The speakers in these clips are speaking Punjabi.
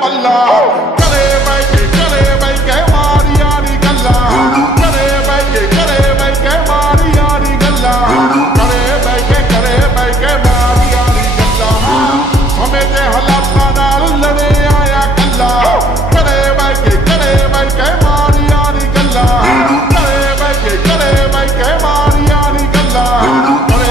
Allah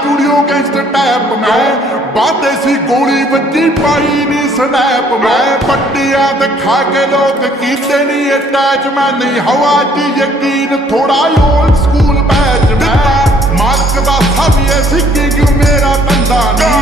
ਸਟੂਡੀਓ ਗੈਂਗਸਟਰ ਟੈਪ ਮੈਂ। ਬਾਦੇ ਸੀ ਗੋਲੀ ਵੱਜੀ, ਪਾਈ ਨਹੀਂ ਸਨੈਪ ਮੈਂ। ਪੱਟੀਆਂ ਤੇ ਖਾ ਕੇ ਲੋਕ ਕੀਤੇ ਨਹੀਂ ਅਟੈਚ ਮੈਂ ਨਹੀਂ ਹਵਾ 'ਚ ਯਕੀਨ ਥੋੜਾ ਓਲਡ ਸਕੂਲ ਬੈਚ ਮੈਂ। ਮਾਸਕ ਦਾ ਸਭ ਇਹ ਸੀ ਕਿ ਮੇਰਾ ਧੰਦਾ ਨਹੀਂ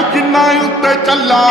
ਜਿੰਨਾ ਉੱਤੇ ਚੱਲਾ।